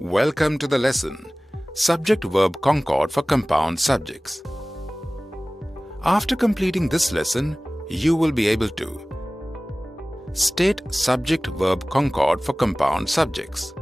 Welcome to the lesson Subject Verb Concord for Compound Subjects. After completing this lesson, you will be able to state subject verb concord for compound subjects.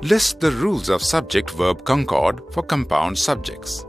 List the rules of subject verb concord for compound subjects.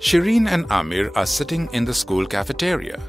Shireen and Amir are sitting in the school cafeteria.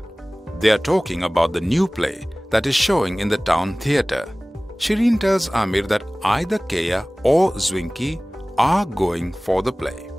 They are talking about the new play that is showing in the town theatre. Shireen tells Amir that either Kea or Zwinky are going for the play.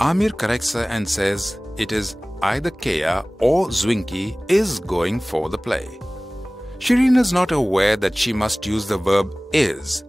Amir corrects her and says it is either Kea or Zwinky is going for the play. Shireen is not aware that she must use the verb is.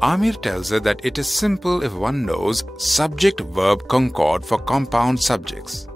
Amir tells her that it is simple if one knows subject verb concord for compound subjects.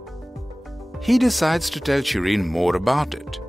He decides to tell Shireen more about it.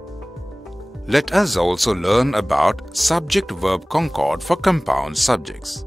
Let us also learn about subject verb concord for compound subjects.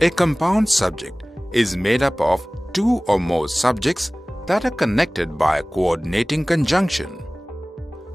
A compound subject is made up of two or more subjects that are connected by a coordinating conjunction.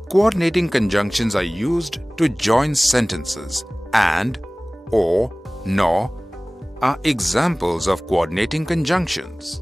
Coordinating conjunctions are used to join sentences and, or, nor are examples of coordinating conjunctions.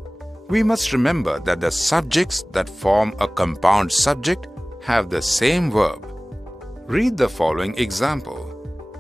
We must remember that the subjects that form a compound subject have the same verb. Read the following example.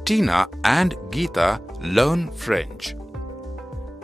Tina and Geeta learn French.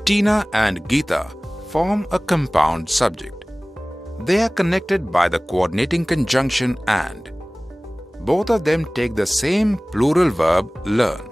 Tina and Geeta form a compound subject. They are connected by the coordinating conjunction and. Both of them take the same plural verb learn.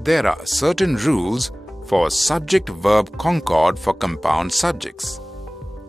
There are certain rules for subject verb concord for compound subjects.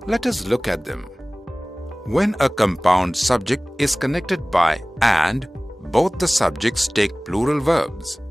Let us look at them. When a compound subject is connected by and, both the subjects take plural verbs.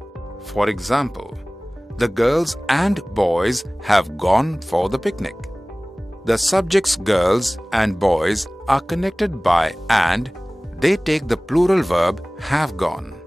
For example, the girls and boys have gone for the picnic. The subjects girls and boys are connected by and they take the plural verb have gone.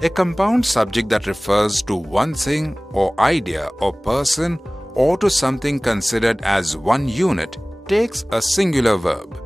A compound subject that refers to one thing or idea or person or to something considered as one unit takes a singular verb.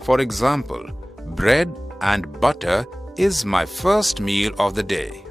For example, bread and butter is my first meal of the day.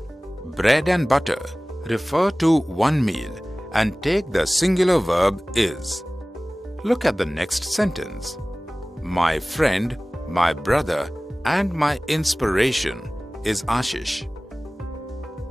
Bread and butter refer to one meal and take the singular verb is. Look at the next sentence. My friend, my brother, and my inspiration is Ashish.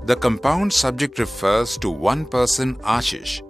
The compound subject refers to one person, Ashish,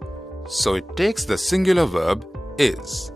so it takes the singular verb is.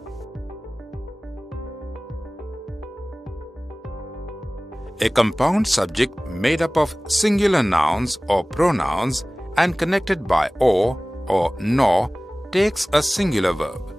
A compound subject made up of singular nouns or pronouns and connected by or or nor takes a singular verb.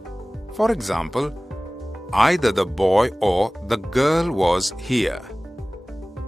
For example, either the boy or the girl was here.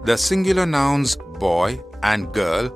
The singular nouns boy and girl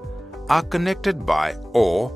are connected by or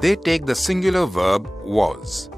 they take the singular verb was.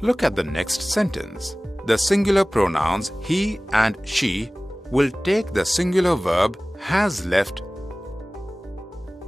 Look at the next sentence. The singular pronouns he and she will take the singular verb has left.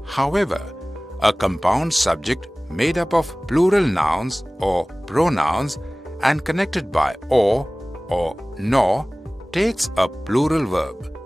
However, a compound subject made up of plural nouns or pronouns and connected by or or nor takes a plural verb.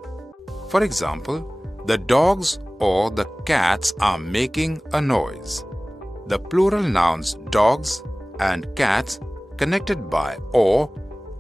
For example, the dogs or the cats are making a noise. The plural nouns dogs and cats connected by or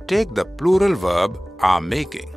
take the plural verb are making.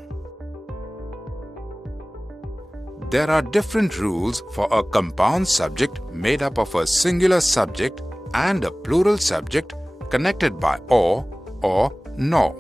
There are different rules for a compound subject made up of a singular subject and a plural subject connected by or or nor.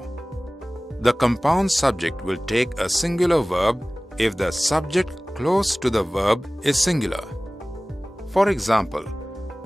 The compound subject will take a singular verb if the subject close to the verb is singular. For example,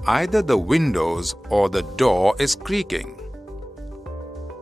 either the windows or the door is creaking.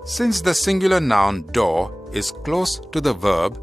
Since the singular noun door is close to the verb,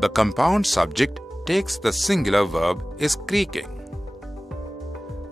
the compound subject takes the singular verb is creaking.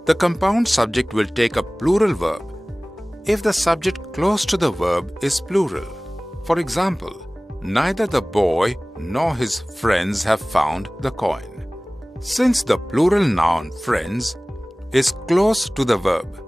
The compound subject will take a plural verb if the subject close to the verb is plural. For example, neither the boy nor his friends have found the coin. Since the plural noun friends is close to the verb,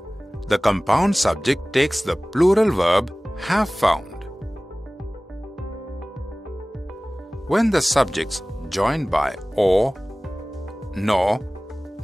the compound subject takes the plural verb have found. When the subjects joined by or, nor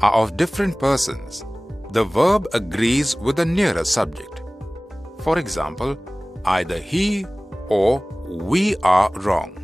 are of different persons, the verb agrees with the nearest subject. For example, either he or we are wrong.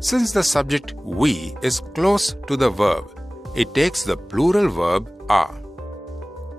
Since the subject we is close to the verb, it takes the plural verb are.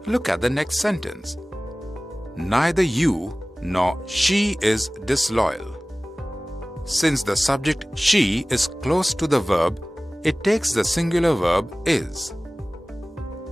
Look at the next sentence. Neither you nor she is disloyal. Since the subject she is close to the verb, it takes the singular verb is.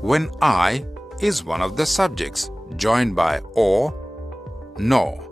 When I is one of the subjects joined by or, nor,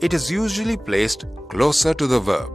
it is usually placed closer to the verb.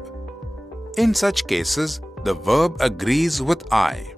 In such cases, the verb agrees with I.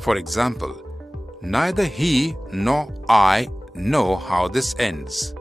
For example, neither he nor I know how this ends.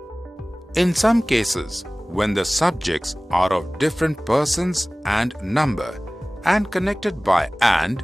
In some cases, when the subjects are of different persons and number and connected by and,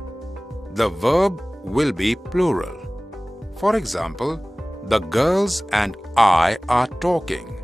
the verb will be plural. For example, the girls and I are talking.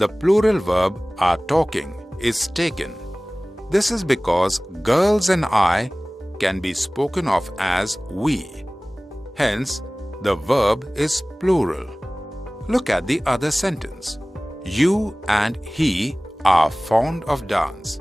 The plural verb are talking is taken. This is because girls and I can be spoken of as we. Hence, the verb is plural. Look at the other sentence. You and he are fond of dance.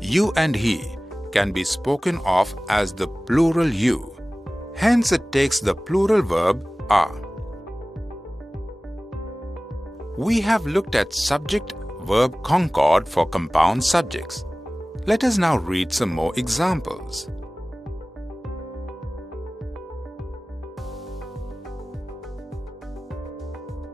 You and he can be spoken of as the plural you. Hence it takes the plural verb are. We have looked at subject-verb concord for compound subjects. Let us now read some more examples.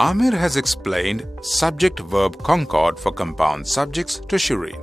Amir has explained subject-verb concord for compound subjects to Shireen.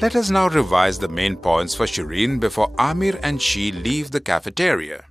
Let us now revise the main points for Shireen before Amir and she leave the cafeteria.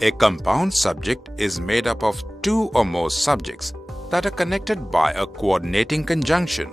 A compound subject is made up of two or more subjects that are connected by a coordinating conjunction.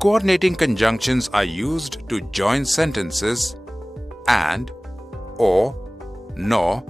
Coordinating conjunctions are used to join sentences and, or, nor,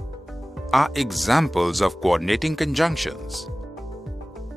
are examples of coordinating conjunctions.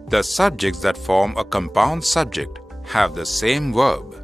The subjects that form a compound subject have the same verb.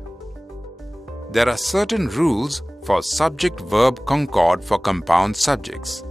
There are certain rules for subject-verb concord for compound subjects.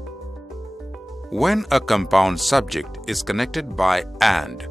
When a compound subject is connected by and,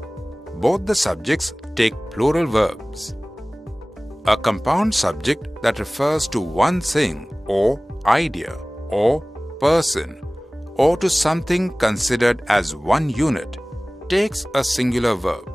both the subjects take plural verbs. A compound subject that refers to one thing or idea or person or to something considered as one unit takes a singular verb.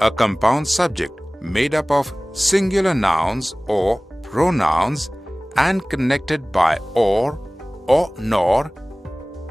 A compound subject made up of singular nouns or pronouns and connected by or or nor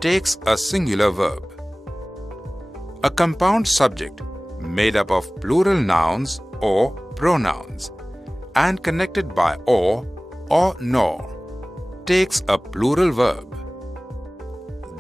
takes a singular verb. A compound subject made up of plural nouns or pronouns and connected by or or nor takes a plural verb.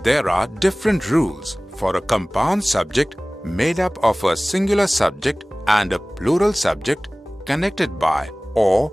There are different rules for a compound subject made up of a singular subject and a plural subject connected by or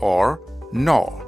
or nor.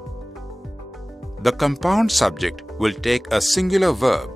The compound subject will take a singular verb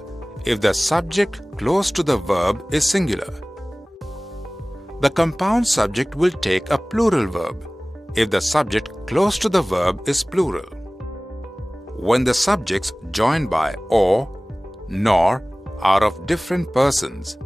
if the subject close to the verb is singular. The compound subject will take a plural verb if the subject close to the verb is plural when the subjects joined by or, nor are of different persons,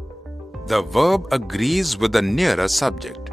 the verb agrees with the nearer subject.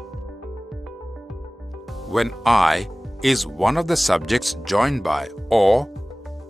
When I is one of the subjects joined by or,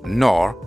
nor,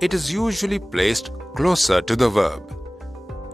it is usually placed closer to the verb.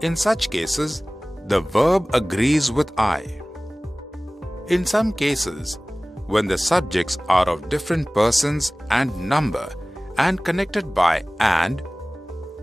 In such cases, the verb agrees with I. In some cases, when the subjects are of different persons and number and connected by and,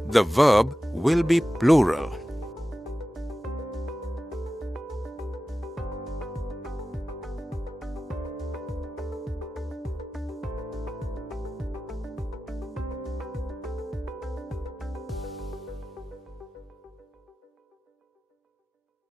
the verb will be plural.